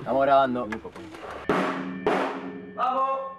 Estamos grabando. ¡Vamos!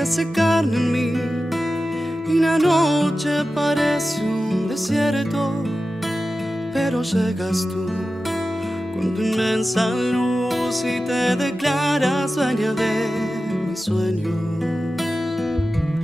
Se hace carne en mí y la noche parece un desierto, pero llegas tú con tu inmensa luz y te declaras dueña de mis sueños.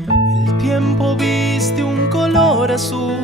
El tiempo viste un color azul,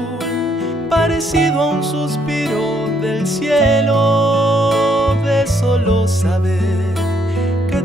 parecido a un suspiro del cielo, de solo saber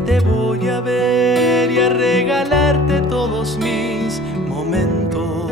te voy a ver y a regalarte todos mis momentos.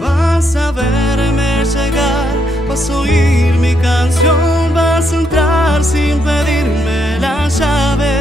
Vas a verme llegar, vas a oír mi canción, vas a entrar sin pedirme la llave.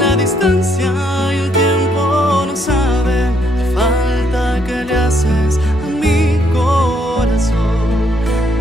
La distancia y el tiempo no saben la falta que le haces a mi corazón.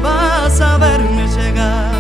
Vas a verme llegar,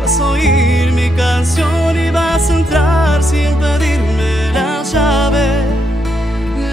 vas a oír mi canción y vas a entrar sin pedirme la llave.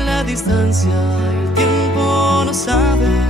La distancia y el tiempo no saben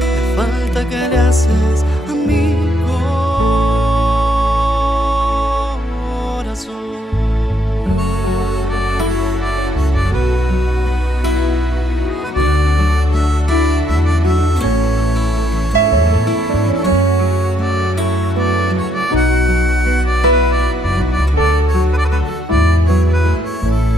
la falta que le haces a mi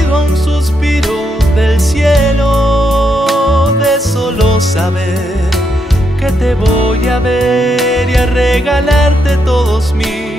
un suspiro del cielo, de solo saber que te voy a ver y a regalarte todos mis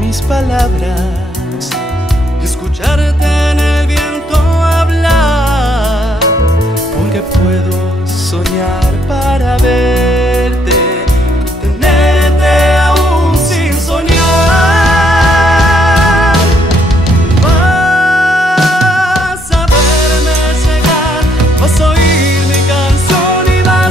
mis palabras